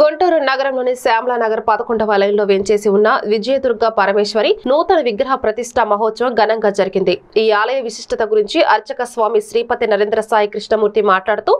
గుంటూరు నగరంలోని శ్యామలా నగర్ పదకొండవ లైన్లో వేంచేసి ఉన్న విజయదుర్గ పరమేశ్వరి నూతన విగ్రహ ప్రతిష్ట మహోత్సవం ఘనంగా జరిగింది. ఈ ఆలయ విశిష్టత గురించి అర్చక స్వామి శ్రీపతి నరేంద్ర సాయి కృష్ణమూర్తి మాట్లాడుతూ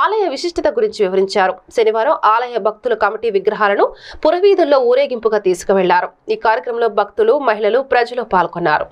ఆలయ విశిష్టత గురించి వివరించారు. శనివారం ఆలయ భక్తుల కమిటీ విగ్రహాలను పురవీధుల్లో ఊరేగింపుగా తీసుకువెళ్ళారు. ఈ కార్యక్రమంలో భక్తులు మహిళలు ప్రజలు పాల్గొన్నారు.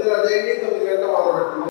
తొమ్మిదిన్నర చేయండి తొమ్మిది గంటల మొదలు పెట్టండి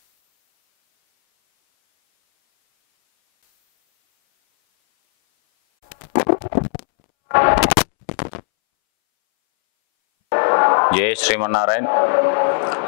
జై శ్రీమన్నారాయణ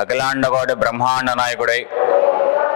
అఖిలాండకోటి బ్రహ్మాండ నాయకుడై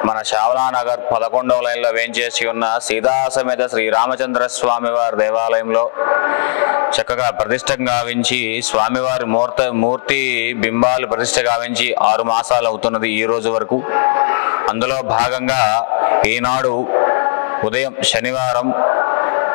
మన శ్యావలానగర్ పదకొండవ లైన్లో వేంచేసి ఉన్న సీతాసమేత శ్రీరామచంద్ర స్వామివారి దేవాలయంలో చక్కగా ప్రతిష్ట గావించి స్వామివారి మూర్త మూర్తి బింబాలు ప్రతిష్ట గావించి ఆరు మాసాలు అవుతున్నది ఈ రోజు వరకు. అందులో భాగంగా ఈనాడు ఉదయం శనివారం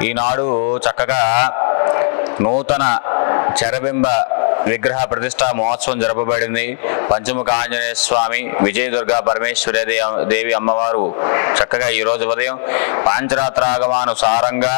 ఈనాడు చక్కగా నూతన చరబింబ విగ్రహ ప్రతిష్ట మహోత్సవం జరపబడింది. పంచముఖ ఆంజనేయ స్వామి విజయదుర్గ పరమేశ్వరి దేవి అమ్మవారు. చక్కగా ఈరోజు ఉదయం పాంచరాత్రాగమానుసారంగా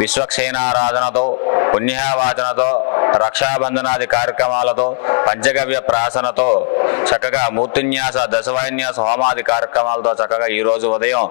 విశ్వక్షేణారాధనతో పుణ్యవాచనతో రక్షాబంధనాది కార్యక్రమాలతో పంచగవ్య ప్రాసనతో చక్కగా మూర్తిన్యాస దశవాన్యాస హోమాది కార్యక్రమాలతో చక్కగా ఈరోజు ఉదయం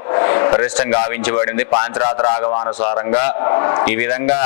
ప్రతిష్టం గావించబడింది. పాంచరాత్రాగమానుసారంగా ఈ విధంగా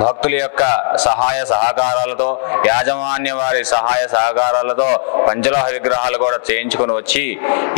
భక్తుల యొక్క సహాయ సహకారాలతో యాజమాన్య వారి సహాయ సహకారాలతో పంచలోహ విగ్రహాలు కూడా చేయించుకొని వచ్చి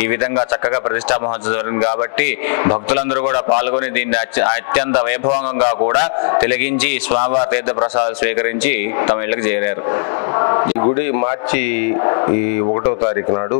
ఈ విధంగా చక్కగా ప్రతిష్టా మహోత్సవం జరిగింది కాబట్టి భక్తులందరూ కూడా పాల్గొని దీన్ని అత్య- అత్యంత వైభవంగా కూడా తిలగించి స్వామివారి తీర్థ ప్రసాదాలు స్వీకరించి తమ ఇళ్ళకి చేరారు. ఈ గుడి మార్చి ఈ ఒకటో తారీఖు నాడు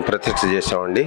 ప్రతిష్ట చేసామండి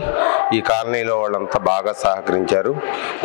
ఈ కాలనీలో వాళ్ళంతా బాగా సహకరించారు.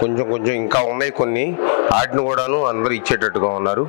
కొంచెం కొంచెం ఇంకా ఉన్నాయి కొన్ని. వాటిని కూడాను అందరూ ఇచ్చేటట్టుగా ఉన్నారు.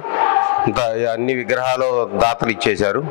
అన్ని విగ్రహాలు దాతలు ఇచ్చేశారు.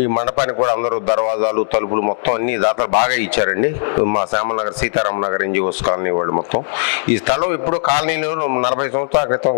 ఈ మండపానికి కూడా అందరూ దర్వాజాలు తలుపులు మొత్తం అన్ని దాతలు బాగా ఇచ్చారండి. మా శ్యామనగర్ సీతారాం నగర్ ఎన్జిఓస్ కాలనీ వాళ్ళు మొత్తం. ఈ స్థలం ఇప్పుడు కాలనీలో నలభై సంవత్సరాల క్రితం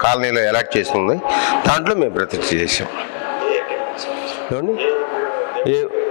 కాలనీలో ఎలాట్ చేసింది. దాంట్లో మేము ప్రతిష్ట చేసాం ఏమండి?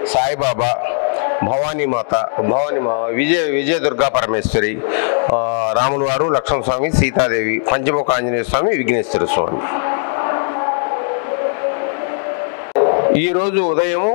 సాయిబాబా భవానీ మాత భవానీ మా విజయ విజయదుర్గా పరమేశ్వరి రాముల వారు లక్ష్మణ స్వామి సీతాదేవి పంచముఖ ఆంజనేయ స్వామి విఘ్నేశ్వర స్వామి. ఈరోజు ఉదయము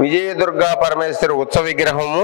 విజయదుర్గా పరమేశ్వరి ఉత్సవ విగ్రహము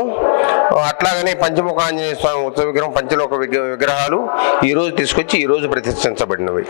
అట్లాగనే పంచముఖ ఆంజనేయ స్వామి ఉత్సవ విగ్రహం పంచలోక విగ్ర- విగ్రహాలు ఈరోజు తీసుకొచ్చి ఈరోజు ప్రతిష్ఠించబడినవి.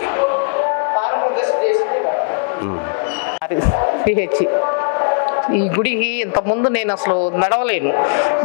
ఈ గుడికి ఇంతకుముందు నేను అసలు నడవలేను.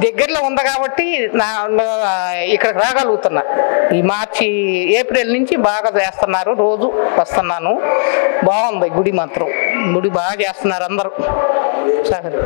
దగ్గరలో ఉంది కాబట్టి నా ఇక్కడ ఇక్కడికి రాగలుగుతున్నా. ఈ మార్చి ఏప్రిల్ నుంచి బాగా చేస్తున్నారు. రోజు వస్తున్నాను. బాగుంది గుడి మాత్రం. గుడి బాగా చేస్తున్నారు అందరూ. సహర్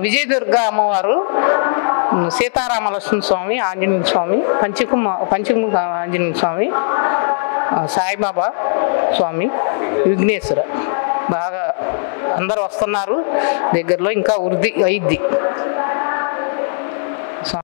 విజయదుర్గ అమ్మవారు సీతారామలక్ష్మణ స్వామి ఆంజనేయ స్వామి పంచకుమ పంచకుమ ఆంజనేయ స్వామి సాయిబాబా స్వామి విఘ్నేశ్వర. బాగా అందరు వస్తున్నారు. దగ్గరలో ఇంకా వృద్ధి అయిద్ది.